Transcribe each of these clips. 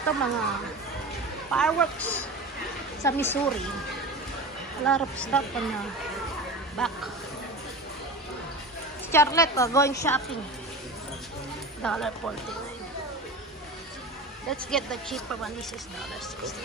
Ito mga fireworks sa Missouri. A lot of stuff on the back. Charlotte, oh, going shopping. Dollar forty-nine. Let's get the cheaper one. This is dollar sixty.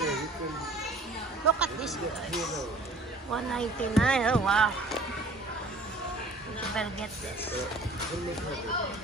Look at this, guys. One ninety-nine. Oh wow. You better get this.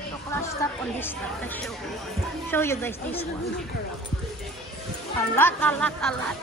Look, last stop on this stuff. Let's show you. Show you guys this one. Lot, a lot, a lot.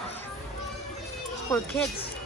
For kids.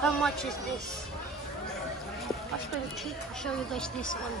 How much is this? That's pretty. I'll show you guys this one.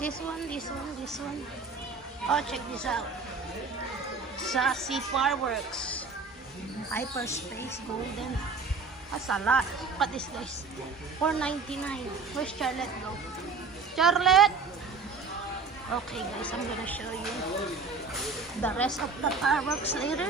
This one, this one, this one. Oh, check this out. Sassy Fireworks. Hyperspace Golden. That's a lot. Look at this, guys. 4.99. Where's Charlotte go? Charlotte! Okay, guys, I'm gonna show you the rest of the fireworks later.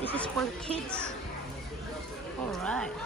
This is for kids. Alright.